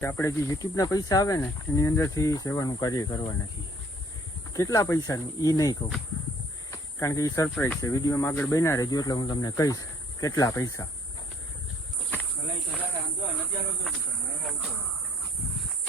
કે આપણે જે યુટ્યુબના પૈસા આવે ને એની અંદરથી સેવાનું કાર્ય કરવાના છીએ. કેટલા પૈસાનું? એ નહીં કહું. કારણ કે એ સરપ્રાઈઝ છે. વિડીયોમાં આગળ બન્યા રહેજો એટલે હું તમને કહીશ કેટલા પૈસા.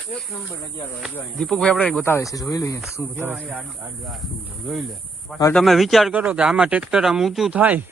એક નંબર નજારો જો અહીંયા. દીપકભાઈ આપણે બતાવે છે જોઈ લઈએ શું બતાવે છે અહીંયા આડ- આડ- આડ ઊભો, જોઈ લે. હવે તમે વિચાર કરો કે આમાં ટ્રેક્ટર આમ ઊંચું થાય.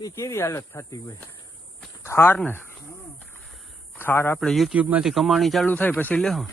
એ કેવી હાલત થતી હોય? થાર ને. ખાર આપણે યુટ્યુબમાંથી કમાણી ચાલુ થાય પછી લેવું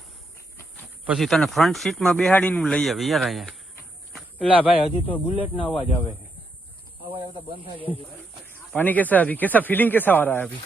પછી તને ફ્રન્ટ સીટમાં બેહાડીને લઈ આવી યાર અહીંયા. એટલે ભાઈ હજી તો બુલેટના અવાજ આવે અવાજ આવતા બંધ થઈ પાણી કેસા આવી કેસા ફિલિંગ કેસા આ આવી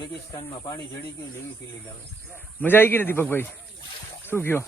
રેગિસ્તાનમાં પાણી જડી ગયું જેવી ફીલિંગ આવે. મજા આવી ગઈ ને દીપકભાઈ? શું કયો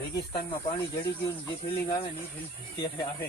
રેગિસ્તાનમાં પાણી જડી ગયું જે ફિલિંગ આવે ને એ ફિલિંગ આવે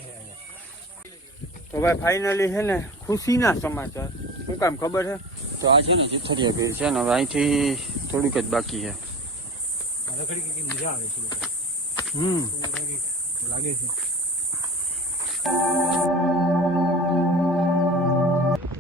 તો ભાઈ ફાઇનલી છે ને ખુશીના સમાચાર. શું કામ ખબર છે? તો આ છે ને જેઠરિયા ભીડ છે ને હવે અહીંથી થોડુંક જ બાકી છે. મજા આવે છે. હમ. લાગે છે.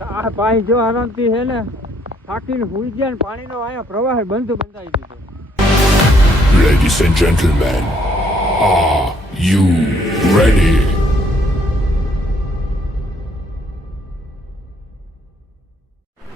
આ ભાઈ જો આરામથી છે ને થાકીને હુઈ ગયા ને પાણીનો આયા પ્રવાહ બંધ બંધાઈ દીધો. Ladies and gentlemen, are you ready?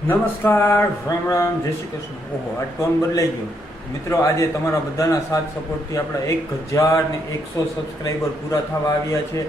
નમસ્કાર રામ રામ જય શ્રી કૃષ્ણ. ઓહો આ ટોન બદલાઈ ગયો. મિત્રો આજે તમારા બધાના સાથ સપોર્ટથી આપણા એક હજાર ને એકસો સબસ્ક્રાઈબર પૂરા થવા આવ્યા છે.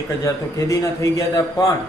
એક હજાર તો કેદીના થઈ ગયા હતા પણ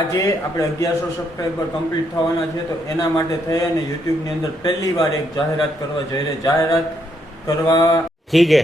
આજે આપણે અગિયારસો સબસ્ક્રાઈબર કમ્પ્લીટ થવાના છે તો એના માટે થઈ અને યુટ્યુબની અંદર પહેલી વાર એક જાહેરાત કરવા જઈ રહી જાહેરાત કરવા ઠીક છે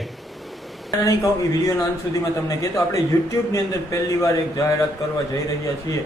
નહીં કહું એ વિડીયોના અંત સુધીમાં તમને કહેતો આપણે યુટ્યુબની અંદર પહેલી વાર એક જાહેરાત કરવા જઈ રહ્યા છીએ.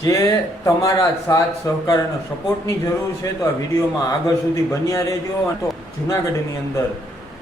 જે તમારા સાથ, સહકાર અને સપોર્ટની જરૂર છે તો આ વિડીયોમાં આગળ સુધી બન્યા રહેજો. તો જુનાગઢની અંદર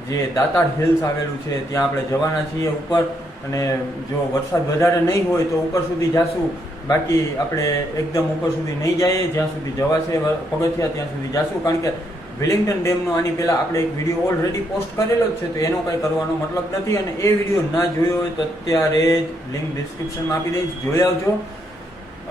જે દાતાર હિલ્સ આવેલું છે, ત્યાં આપણે જવાના છીએ ઉપર. અને જો વરસાદ વધારે નહીં હોય તો ઉપર સુધી જાશું. બાકી આપણે એકદમ ઉપર સુધી નહીં જઈએ, જ્યાં સુધી જવાશે પગથિયા ત્યાં સુધી જાશું. કારણ કે વિલિંગ્ટન ડેમનો આની પહેલાં આપણે એક વીડિયો ઓલરેડી પોસ્ટ કરેલો જ છે, તો એનો કંઈ કરવાનો મતલબ નથી. અને એ વીડિયો ના જોયો હોય તો અત્યારે જ લિંક ડિસ્ક્રિપ્શનમાં આપી દઈશ. જોઈ આવજો.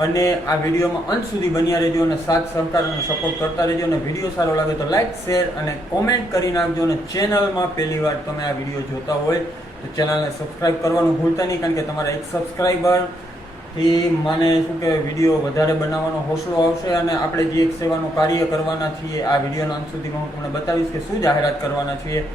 અને આ વિડીયોમાં અંત સુધી બન્યા રહેજો અને સાથ, સહકાર સપોર્ટ કરતા રહેજો અને વીડિયો સારો લાગે તો લાઇક શેર અને કોમેન્ટ કરી નાખજો અને ચેનલમાં પહેલી વાર તમે આ વીડિયો જોતા હોય તો ચેનલને સબસ્ક્રાઇબ કરવાનું ભૂલતા નહીં કારણ કે તમારા એક સબસ્ક્રાઈબરથી મને શું કહેવાય, વીડિયો વધારે બનાવવાનો હોસલો આવશે અને આપણે જે એક સેવાનું કાર્ય કરવાના છીએ, આ વિડીયોના અંત સુધીમાં હું તમને બતાવીશ કે શું જાહેરાત કરવાના છીએ.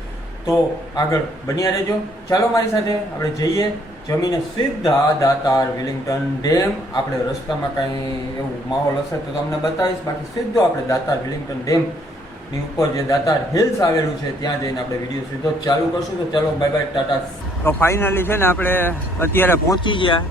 તો આગળ બન્યા રહેજો. ચાલો મારી સાથે આપણે જઈએ. જમીને સીધા દાતાર વિલિંગ્ટન ડેમ આપણે રસ્તામાં કાંઈ એવું માહોલ હશે તો તમને બતાવીશ. બાકી સીધો આપણે દાતાર વિલિંગ્ટન ડેમની ઉપર જે દાતાર હિલ્સ આવેલું છે ત્યાં જઈને આપણે વીડિયો સીધો ચાલુ કરશું. તો ચાલો બાય બાય ટાટા. તો ફાઇનલી છે ને આપણે અત્યારે પહોંચી ગયા.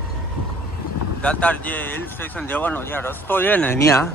દાતાર જે હિલ સ્ટેશન જવાનો જ્યાં રસ્તો છે ને ત્યાં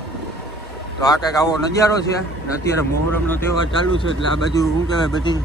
તો આ કંઈક આવો નજારો છે. ને અત્યારે મોહરમનો તહેવાર ચાલુ છે એટલે આ બાજુ શું કહેવાય બધી?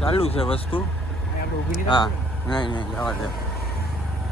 ચાલુ છે વસ્તુ. આપણે ઊભી નહીં હા. નહીં નહીં જવા દે.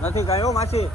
નથી કાંઈ માસી.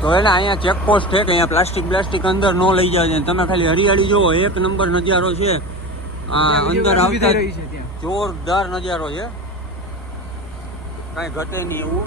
તો એને અહીંયા ચેકપોસ્ટ છે કે અહીંયા પ્લાસ્ટિક પ્લાસ્ટિક અંદર ન લઈ જાય તમે ખાલી હરિયાળી જોવો એક નંબર નજારો છે. આ અંદર આવતા જોરદાર નજારો છે. કાંઈ ઘટે નહીં એવું.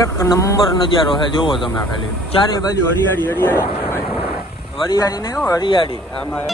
એક નંબર નજારો છે જોવો તમે ખાલી. ચારે બાજુ હરિયાળી હરિયાળી. હરિયાળી નહીં હો હરિયાળી આમાં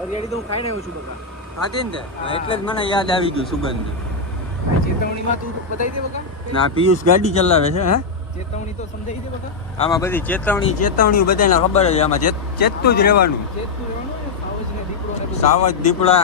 હરિયાળી તો હું ખાઈને આવ્યો છું બકા. ખાધી ને એટલે જ મને યાદ આવી ગયું સુગંધ. ચેતવણીમાં તું બતાવી દે બકા. ના પિયુષ ગાડી ચલાવે છે હે? ચેતવણી તો સમજાવી દે બકા. આમાં બધી ચેતવણી ચેતવણી બધાને ખબર જ આમાં ચેત ચેતતું જ રહેવાનું. ચેતતું રહેવાનું સાવજ દીપડો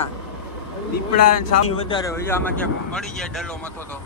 દીપડા અને વધારે હોય આમાં ક્યાંક મળી જાય ડલો મથો તો.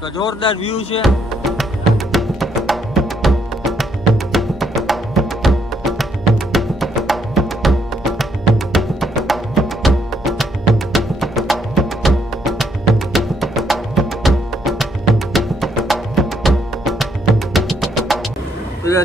તો જોરદાર વ્યૂ છે.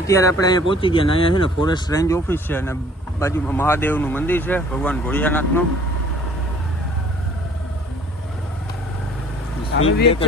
અત્યારે આપણે અહીંયા પહોંચી ગયા ને અહીંયા છે ને ફોરેસ્ટ રેન્જ ઓફિસ છે અને બાજુમાં મહાદેવનું મંદિર છે ભગવાન ભોળિયાનાથનું.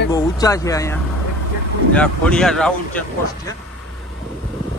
બહુ ઊંચા છે અહીંયા. ખોડિયાર રાઉન્ડ ચેકપોસ્ટ છે.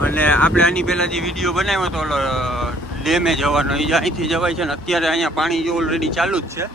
અને આપણે આની પહેલાં જે વીડિયો બનાવ્યો હતો ઓલો ડેમે જવાનો એ અહીંથી જવાય છે ને અત્યારે અહીંયા પાણી જો ઓલરેડી ચાલુ જ છે.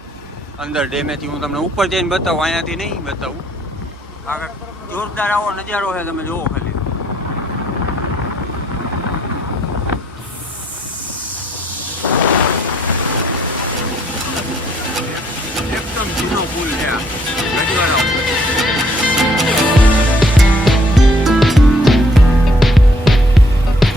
અંદર ડેમેથી હું તમને ઉપર જઈને બતાવું અહીંયાથી નહીં બતાવું. આગળ જોરદાર આવો નજારો છે તમે જોવો ખાલી. એકદમ જૂનો પુલ છે આ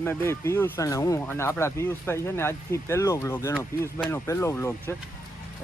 અમે બે પિયુષ અને હું અને આપણા પિયુષભાઈ છે ને આજથી પહેલો વ્લોગ એનો પિયુષભાઈનો પહેલો વ્લોગ છે.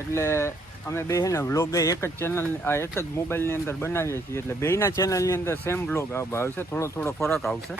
એટલે અમે બે છે ને વ્લોગ એક જ ચેનલ આ એક જ મોબાઈલની અંદર બનાવીએ છીએ. એટલે બેયના ચેનલની અંદર સેમ વ્લોગ આવશે. થોડો થોડો ફરક આવશે.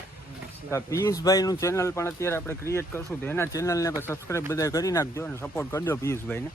તો પિયુષભાઈનું ચેનલ પણ અત્યારે આપણે ક્રિએટ કરશું. તો એના ચેનલને પણ સબસ્ક્રાઈબ બધા કરી નાખજો અને સપોર્ટ કરજો પિયુષભાઈને.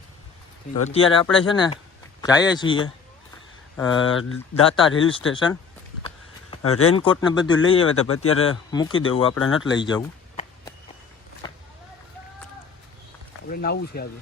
તો અત્યારે આપણે છે ને જઈએ છીએ દાતાર હિલ સ્ટેશન રેનકોટ ને બધું લઈ આવે તો અત્યારે મૂકી દેવું આપણે નથી લઈ જવું. આપણે નાવું છે આજે.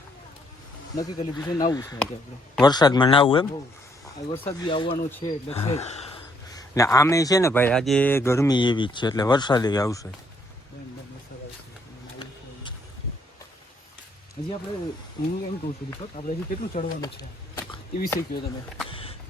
નથી કરી લીધું છે નાવું છે આજે આપણે. વરસાદમાં નાવું એમ? વરસાદ બી આવવાનો છે એટલે છે ને આમે છે ને ભાઈ આજે ગરમી એવી જ છે એટલે વરસાદ એવી આવશે. હજી આપણે હું એમ કહું છું દીપક આપણે હજી કેટલું ચડવાનું છે? એ વિશે કહો તમે.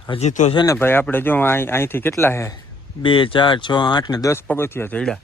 હજી તો છે ને ભાઈ આપણે જો અહીં અહીંથી કેટલા છે બે ચાર છ આઠ ને દસ પગથિયા ચડ્યા.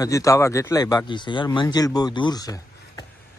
હજી તો આવા કેટલાય બાકી છે યાર મંજિલ બહુ દૂર છે.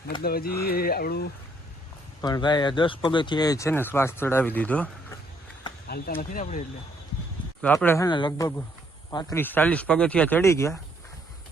મતલબ હજી આપણું પણ ભાઈ આ દસ પગથિયા છે ને શ્વાસ ચડાવી દીધો. હાલતા નથી ને આપણે એટલે? તો આપણે છે ને લગભગ પાંત્રીસ ચાલીસ પગથિયા ચડી ગયા.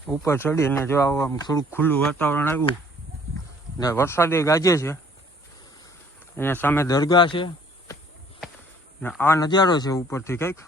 ઉપર ચડીને જો આવું આમ થોડુંક ખુલ્લું વાતાવરણ આવ્યું. ને વરસાદે ગાજે છે. અહીંયા સામે દરગાહ છે. ને આ નજારો છે ઉપરથી કંઈક.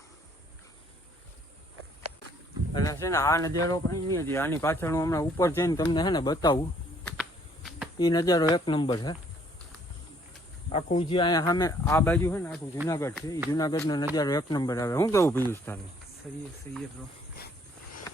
અને છે ને આ નજારો કંઈ નહીં હતી આની પાછળ હું હમણાં ઉપર જઈને તમને છે ને બતાવું. એ નજારો એક નંબર છે. આખું જે અહીંયા સામે આ બાજુ છે ને આખું જુનાગઢ છે. એ જુનાગઢનો નજારો એક નંબર આવે. હું કેવું પિયુષ તારે? સહી સહી બ્રો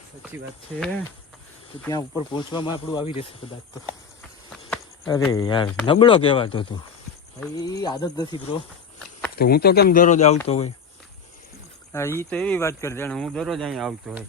સાચી વાત છે. તો ત્યાં ઉપર પહોંચવામાં આપણું આવી રહેશે કદાચ તો. અરે યાર નબળો કહેવાતો તું. ભાઈ આદત નથી બ્રો તો હું તો કેમ દરરોજ આવતો હોય? હા એ તો એવી વાત કરી જાણે હું દરરોજ અહીંયા આવતો હોય.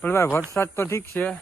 પણ ભાઈ વરસાદ તો ઠીક છે.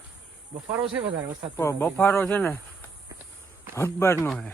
બફારો છે વધારે વરસાદ બફારો છે ને અખબારનો છે.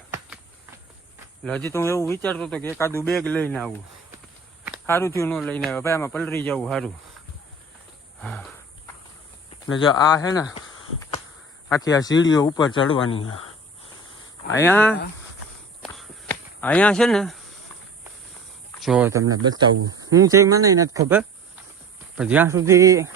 એટલે હજી તો હું એવું વિચારતો હતો કે એકાદું બેગ લઈને આવું. સારું થયું ન લઈને આવ્યો. ભાઈ આમાં પલરી જવું સારું. એટલે જો આ છે ને આખી આ સીડીઓ ઉપર ચડવાની અહીંયા અહીંયા છે ને જો તમને બતાવું. હું છે મને નથી ખબર પણ જ્યાં સુધી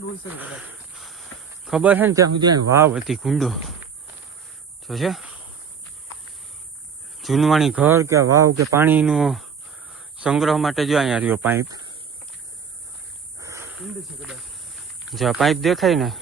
કુંડ કદાચ. ખબર છે ને ત્યાં સુધી વાવ હતી કુંડો જો છે. જૂનવાણી ઘર કે વાવ કે પાણીનો સંગ્રહ માટે જો અહીંયા રહ્યો પાઇપ. જો પાઇપ દેખાય ને?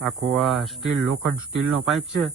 આખો આ સ્ટીલ લોખંડ સ્ટીલનો પાઇપ છે.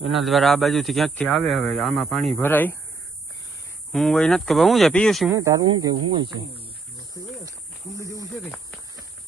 એના દ્વારા આ બાજુથી ક્યાંકથી આવે હવે? આમાં પાણી ભરાય. હું હોય નથી ખબર. હું છે? પિયુષી હું? તારું શું કેવું હું હોય છે? છે કઈ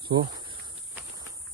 જો.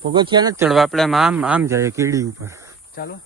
પગથિયા નથી ચડવા આપણે આમ આમ જાય કીડી ઉપર. ચાલો.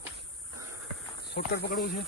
શોર્ટકટ પકડવું છે?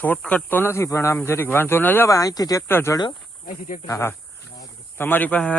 શોર્ટકટ તો નથી પણ આમ જરીક વાંધો ન આવે અહીંથી ટ્રેક્ટર ચડ્યો અહીંથી ટ્રેક્ટર હા તમારી પાસે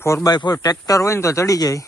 ફોર બાય ફોર ટ્રેક્ટર હોય ને તો ચડી જાય.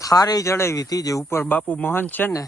થારે ચડાવી હતી જે ઉપર બાપુ મહંત છે ને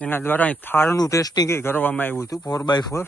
એના દ્વારા થારનું ટેસ્ટિંગ કરવામાં આવ્યું હતું ફોર બાય ફોર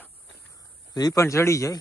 એ પણ ચડી જાય.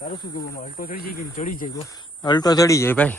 તારું શું કેવું અલ્ટો ચડી જાય કે ચડી જાય અલ્ટો ચડી જાય ભાઈ.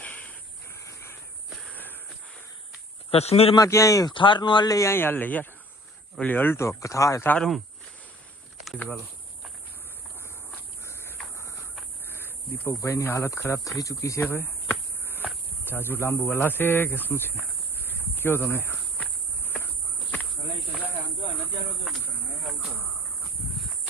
કાશ્મીરમાં ક્યાંય થાર નો હાલે અહીં હાલે યાર. ઓલી અલ્ટો થાર થાર હું દીપકભાઈની હાલત ખરાબ થઈ ચૂકી છે હવે. જાજુ લાંબુ હલાશે કે શું છે? કયો તમે?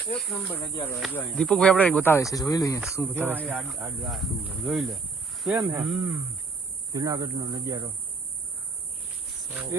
એક નંબર નજારો જો દીપકભાઈ આપણે બતાવે છે જોઈ લઈએ શું બતાવે છે. જોઈ લે. કેમ હે? જુનાગઢ નો નજારો.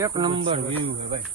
એક નંબર વ્યૂ હે ભાઈ.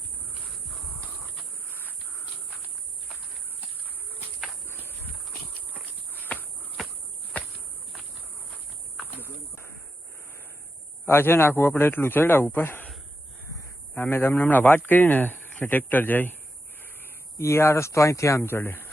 આ છે ને આખું આપણે એટલું ચડ્યા ઉપર. અમે તમને હમણાં વાત કરી ને કે ટ્રેક્ટર જાય. એ આ રસ્તો અહીંથી આમ ચડે.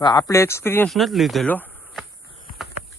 આપણે એક્સપિરિયન્સ નથી લીધેલો.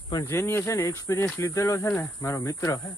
પણ જેની છે ને એક્સપિરિયન્સ લીધેલો છે ને મારો મિત્ર છે.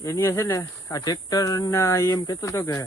એની છે ને આ ટ્રેક્ટરના એમ કહેતો હતો કે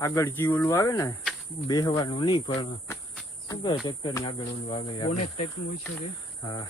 આગળ જી ઓલું આવે ને બેહવાનું નહીં પણ શું કહે ટ્રેક્ટરની આગળ ઓલું આવે હા.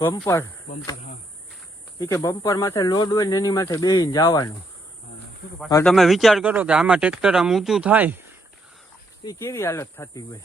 બમ્પર. બમ્પર હા. એ કે બમ્પર માથે લોડ હોય ને એની માથે બેહીને જવાનું. હા. હવે તમે વિચાર કરો કે આમાં ટ્રેક્ટર આમ ઊંચું થાય એ કેવી હાલત થતી હોય?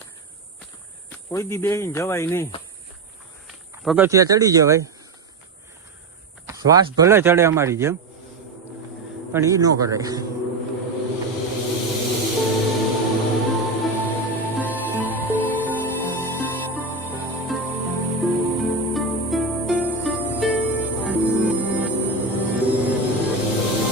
કોઈ દી બેહીને જવાય નહીં. પગથિયા ચડી જવાય શ્વાસ ભલે ચડે અમારી જેમ, પણ એ ન કરાય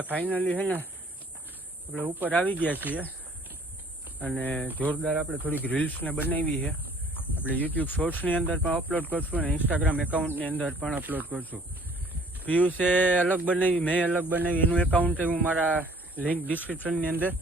હવે ફાઇનલી છે ને આપણે ઉપર આવી ગયા છીએ. અને જોરદાર આપણે થોડીક રીલ્સને બનાવી છે. આપણે યુટ્યુબ શોર્ટ્સની અંદર પણ અપલોડ કરશું અને ઇન્સ્ટાગ્રામ એકાઉન્ટની અંદર પણ અપલોડ કરશું. પિયુષે અલગ બનાવી મેં અલગ બનાવી એનું એકાઉન્ટ હું મારા લિંક ડિસ્ક્રિપ્શનની અંદર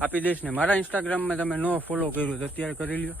આપી દઈશ ને મારા ઇન્સ્ટાગ્રામમાં તમે નો ફોલો કર્યું તો અત્યારે કરી લ્યો.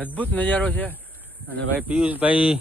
અદ્ભુત નજારો છે. અને ભાઈ પિયુષભાઈ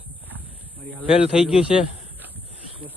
ફેલ થઈ ગયું છે.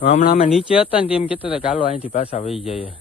હમણાં અમે નીચે હતા ને એમ કહેતા હતા કે હાલો અહીંથી પાછા વહી જઈએ.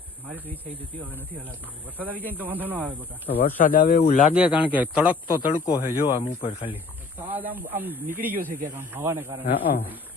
વરસાદ જાય આવે વરસાદ આવે એવું લાગે કારણ કે તડકતો તડકો છે જો આમ ઉપર ખાલી. વરસાદ આમ આમ નીકળી ગયો છે હવાને કારણે.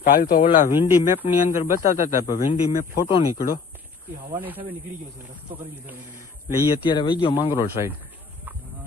કાલ તો ઓલા વિન્ડી મેપની અંદર બતાવતા હતા પણ વિન્ડી મેપ ફોટો નીકળ્યો. એ હિસાબે નીકળી ગયો છે રસ્તો કરી લીધો એટલે એ અત્યારે વહી ગયો માંગરોળ સાઈડ હા.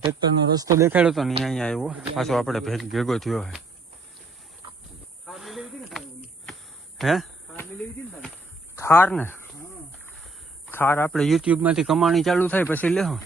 ટ્રેક્ટર નો રસ્તો દેખાડ્યો તો ને અહીંયા આવ્યો. પાછો આપણે ભેગ- ભેગો થયો છે થાર લઈ લેવી હતી ને તારે ઓલી? હે? થાર ને થાર હા. આપણે યુટ્યુબમાંથી કમાણી ચાલુ થાય, પછી લેહો.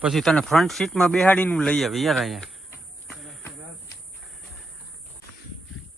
પછી તને ફ્રન્ટ સીટમાં બેહાડીને લઈ આવી યાર અહીંયા.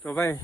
તો ભાઈ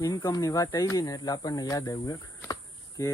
ઇન્કમની વાત આવી ને એટલે આપણને યાદ આવ્યું એક, કે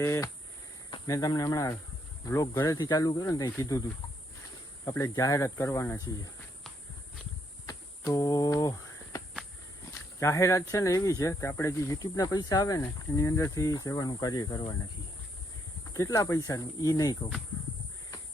મેં તમને હમણાં વ્લોગ ઘરેથી ચાલુ કર્યો ને ત્યાં કીધું હતું આપણે જાહેરાત કરવાના છીએ. તો જાહેરાત છે ને એવી છે કે આપણે જે યુટ્યુબના પૈસા આવે ને, એની અંદરથી સેવાનું કાર્ય કરવા નથી. કેટલા પૈસાનું? એ નહીં કહું.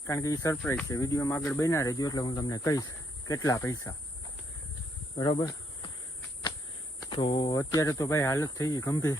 કારણ કે એ સરપ્રાઈઝ છે. વિડીયોમાં આગળ બન્યા રહેજો એટલે હું તમને કહીશ કેટલા પૈસા. બરાબર? તો અત્યારે તો ભાઈ હાલત થઈ ગઈ ગંભીર.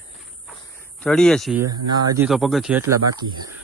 ચડીએ છીએ. ના, હજી તો પગથિયા એટલા બાકી છે.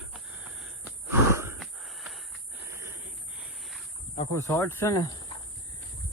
આખો શોર્ટ છે ને,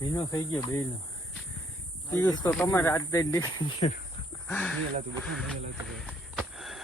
ભીનો થઈ ગયો બેનો પિયુષ તો તમારે આજ દઈ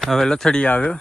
હવે. લથડી આવ્યો.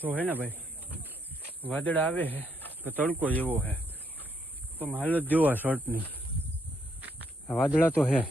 તો હે ને ભાઈ વાદળ આવે છે તો તડકો એવો છે તો હાલત જોવા શર્ટની વાદળા તો હે.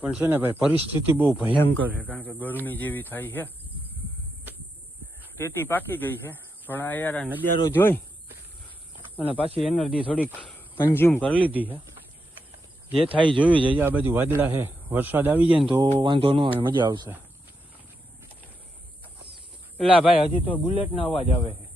પણ છે ને ભાઈ પરિસ્થિતિ બહુ ભયંકર છે કારણ કે ગરમી જેવી થાય છે. તેથી પાકી ગઈ છે પણ આ યાર નજારો જોઈ અને પાછી એનર્જી થોડીક કન્ઝ્યુમ કરી લીધી છે. જે થાય જોયું છે આ બાજુ વાદળા છે. વરસાદ આવી જાય ને તો વાંધો ન આવે મજા આવશે. એટલે ભાઈ હજી તો બુલેટના અવાજ આવે છે.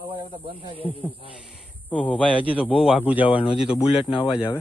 અવાજ બંધ થાય થાય. ઓહો ભાઈ હજી તો બહુ આગું જવાનું હજી તો બુલેટના અવાજ આવે.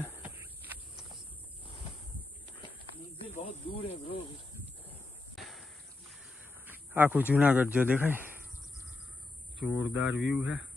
આખું જુનાગઢ જો દેખાય. જોરદાર વ્યૂ છે.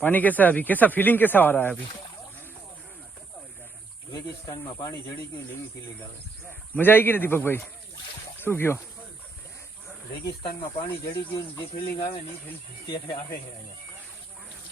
पानी कैसा है अभी कैसा फीलिंग कैसा आ रहा है अभी રેગિસ્તાનમાં પાણી જડી ગયું એવી ફિલિંગ આવે મજા આવી ગઈ ને દીપકભાઈ શું કયો રેગિસ્તાનમાં પાણી જડી ગયું ને જે ફિલિંગ આવે ને એ ફિલિંગ ત્યારે આવે છે અહીંયા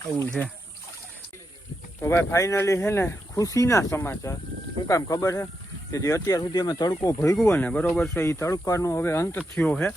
આવું છે તો ભાઈ ફાઇનલી છે ને ખુશીના સમાચાર શું કામ ખબર છે કે જે અત્યાર સુધી અમે તડકો ભોગવો ને બરોબર છે એ તડકાનો હવે અંત થયો છે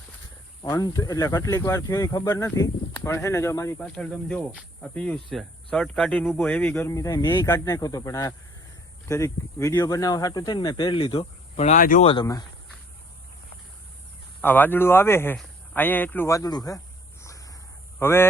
અંત એટલે કેટલીક વાર થયો ખબર નથી, પણ હે ને જો મારી પાછળ તમે જુઓ, આ પિયુષ છે. શર્ટ કાઢીને ઊભો, એવી ગરમી થાય, મેં કાઢી નાખ્યો હતો, પણ આ જરીક વીડિયો બનાવવા સાટું થઈને મેં પહેરી લીધો. પણ આ જુઓ તમે, આ વાદળું આવે છે અહીંયા એટલું વાદળું છે હવે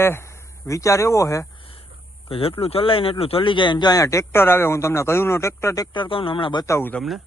વિચાર એવો છે કે જેટલું ચલાય ને એટલું ચલી જાય જો અહીંયા ટ્રેક્ટર આવે, હું તમને કહ્યું નો ટ્રેક્ટર ટ્રેક્ટર કહું ને હમણાં બતાવું તમને.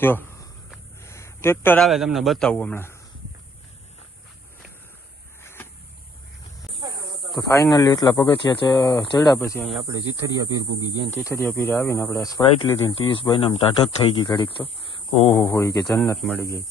જો ટ્રેક્ટર આવે તમને બતાવું હમણાં. તો ફાઇનલી એટલા પગથિયા છે, ચડ્યા પછી અહીં આપણે ચીથરિયા પીર પૂગી ગયા ચીથરિયા પીર આવીને આપણે સ્પ્રાઇટ લીધી ને પિયુષભાઈને આમ ટાઢક થઈ ગઈ ઘડીક તો. ઓહો હોય કે જન્નત મળી ગઈ.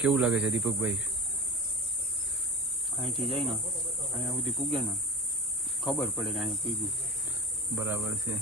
કેવું લાગે છે દીપકભાઈ? અહીંથી જાય ને અહીંયા સુધી પૂગે ને ખબર પડે કે અહીંયા પૂગ્યું. બરાબર છે.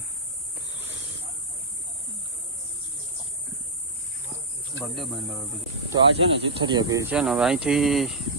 બધે બંધ હવે પછી. તો આ છે ને ચિથરિયા પીર છે ને હવે અહીંથી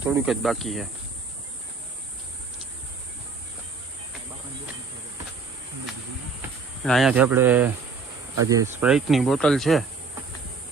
થોડુંક જ બાકી છે. અહીંયાથી આપણે આ જે સ્પ્રાઇટની બોટલ છે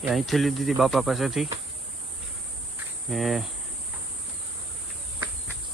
એ અહીંથી લીધી હતી બાપા પાસેથી. ને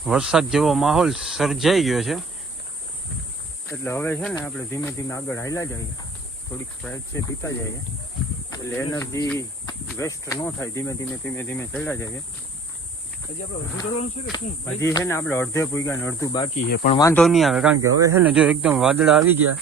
વરસાદ જેવો માહોલ સર્જાઈ ગયો છે. એટલે હવે છે ને આપણે ધીમે ધીમે આગળ હાલ્યા જઈએ. થોડીક સ્પ્રાઇટ છે પીતા જઈએ. એટલે એનર્જી વેસ્ટ ન થાય ધીમે ધીમે ધીમે ધીમે ચડ્યા જઈએ. હજી આપણે હજુ કરવાનું છે કે શું? હજી છે ને આપણે અડધે પૂગ્યા ને અડધું બાકી છે પણ વાંધો નહીં આવે કારણ કે હવે છે ને જો એકદમ વાદળા આવી ગયા.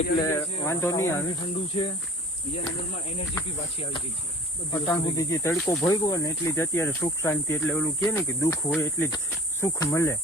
એટલે વાંધો નહીં આવે. ઠંડુ છે. બીજા નંબરમાં એનર્જી બી પાછી આવી ગઈ છે. અત્યાર સુધી જે તડકો ભોગવો ને એટલી જ અત્યારે સુખ શાંતિ એટલે ઓલું કે ને કે દુઃખ હોય એટલી જ સુખ મળે.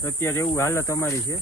તો અત્યારે એવું હાલત અમારી છે.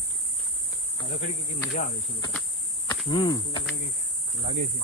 મજા આવે છે હમ. લાગે છે.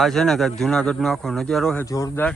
આ છે ને કંઈક જુનાગઢનો આખો નજારો છે, જોરદાર.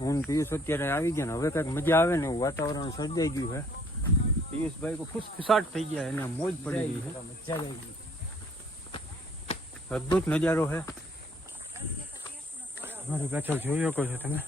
હું પિયુષ અત્યારે આવી ગયા ને, હવે કંઈક મજા આવે ને એવું વાતાવરણ સર્જાઈ ગયું છે. પિયુષભાઈ ખુશખુશાટ થઈ ગયા એને મોજ પડી ગઈ છે. અદ્ભુત નજારો છે. અમારી પાછળ જોઈ શકો છો તમે.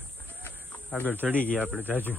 આગળ ચડી ગયા આપણે જાજુ.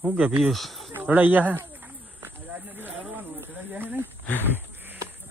શું કે પિયુષ, ચડાઈ ગયા હે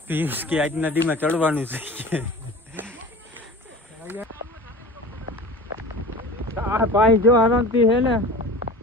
પિયુષ કે આજ નદીમાં ચડવાનું છે આ પાણી જો આરામથી છે ને,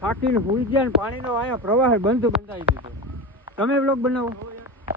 થાકીને હુઈ ગયા પાણીનો અહીંયા પ્રવાહ બંધ બંધાઈ દીધો. તમે બ્લોગ બનાવો?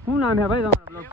શું નામ છે ભાઈ તમારા બ્લોગ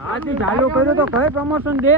હા? ચાલુ કર્યો તો કઈ પ્રમોશન દે?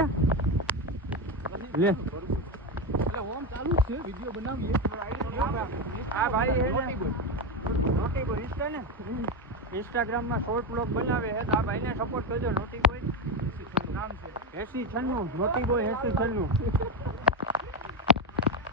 લે. ભાઈ ઇન્સ્ટાગ્રામમાં શોર્ટ બ્લોગ બનાવે છે, તો આ ભાઈને સપોર્ટ કરજો નોટી બોય નામ છે. એસી છન્નું નોટી બોય એસી છન્નું.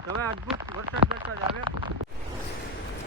હવે અદ્ભુત વરસાદ વરસાદ આવે.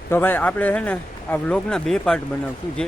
તો ભાઈ, આપણે છે ને આ વ્લોગના બે પાર્ટ બનાવશું. જે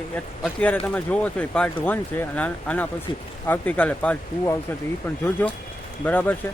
અત્યારે તમે જોવો છો એ પાર્ટ વન છે, અને આના પછી આવતીકાલે પાર્ટ ટુ આવશે, તો એ પણ જોજો. બરાબર છે?